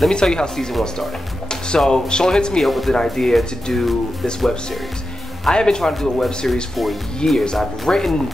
let me tell you how season one started. So Sean hits me up with an idea to do this web series. I have been trying to do a web series for years. I've written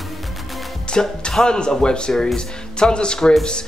tons of web series, tons of scripts,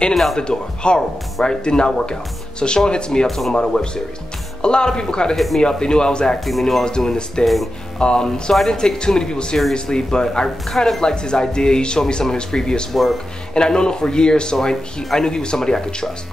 in and out the door. Horrible, right? Did not work out. So Sean hits me up talking about a web series. A lot of people kind of hit me up. They knew I was acting. They knew I was doing this thing. Um, so I didn't take too many people seriously, but I kind of liked his idea. He showed me some of his previous work, and I've known him for years, so I, he, I knew he was somebody I could trust.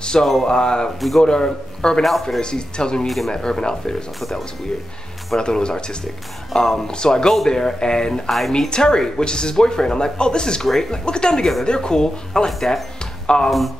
So uh, we go to Urban Outfitters. He tells me to meet him at Urban Outfitters. I thought that was weird but I thought it was artistic. Um, so I go there and I meet Terry, which is his boyfriend. I'm like, oh, this is great. Like, look at them together. They're cool. I like that. Um,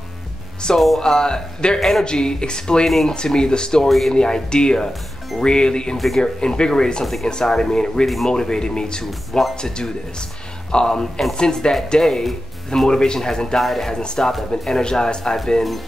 so uh, their energy explaining to me the story and the idea really invigor invigorated something inside of me and it really motivated me to want to do this. Um, and since that day, the motivation hasn't died, it hasn't stopped. I've been energized, I've been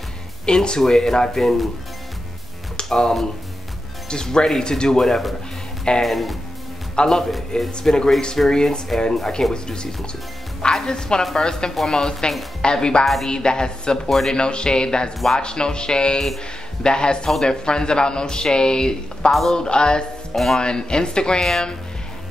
into it, and I've been um, just ready to do whatever. And I love it. It's been a great experience and I can't wait to do season two. I just want to first and foremost thank everybody that has supported No Shade, that has watched No Shade, that has told their friends about No Shade, followed us on Instagram,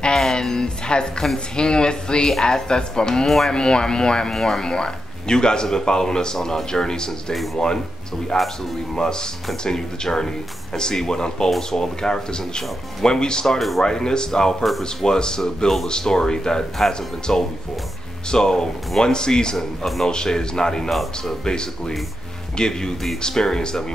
and has continuously asked us for more and more and more and more and more. You guys have been following us on our journey since day one, so we absolutely must continue the journey and see what unfolds for all the characters in the show. When we started writing this, our purpose was to build a story that hasn't been told before. So one season of No Shade is not enough to basically give you the experience that we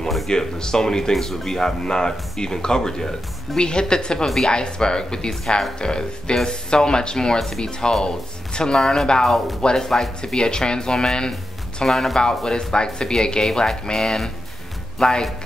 want to give. There's so many things that we have not even covered yet. We hit the tip of the iceberg with these characters. There's so much more to be told. To learn about what it's like to be a trans woman, to learn about what it's like to be a gay black man, like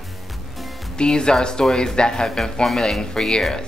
these are stories that have been formulating for years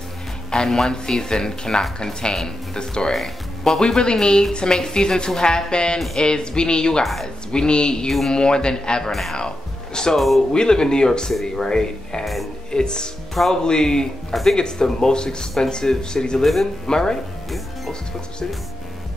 and one season cannot contain the story. What we really need to make season two happen is we need you guys. We need you more than ever now. So we live in New York City, right? And it's probably, I think it's the most expensive city to live in. Am I right? Yeah, most expensive city?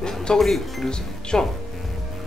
Yeah, I'm talking to you, producer. Sean,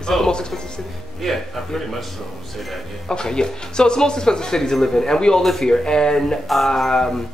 is oh. the most expensive city? Yeah, I pretty much so say that, yeah. Okay, yeah. So it's the most expensive city to live in, and we all live here. And um,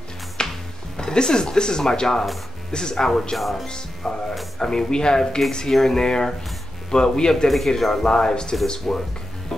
this is this is my job. This is our jobs. Uh, I mean, we have gigs here and there, but we have dedicated our lives to this work.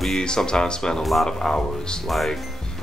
We sometimes spend a lot of hours. Like,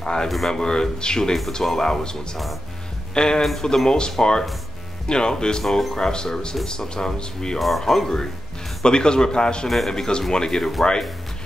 I remember shooting for 12 hours one time. And for the most part, you know, there's no craft services. Sometimes we are hungry. But because we're passionate and because we want to get it right,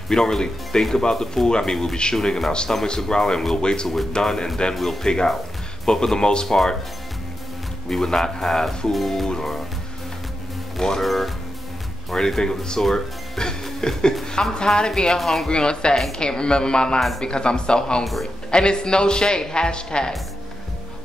we don't really think about the food. I mean, we'll be shooting and our stomachs are growling and we'll wait till we're done and then we'll pig out. But for the most part, we would not have food or water or anything of the sort. I'm tired of being hungry on set and can't remember my lines because I'm so hungry. And it's no shade, hashtag.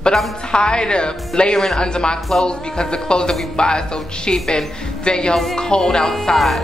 But I'm tired of layering under my clothes because the clothes that we buy are so cheap and Danielle's cold outside.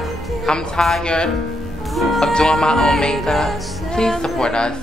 I'm tired of doing my own makeup. Please support us.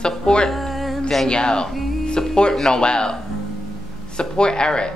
Support Danielle. Support Noel. Support Eric.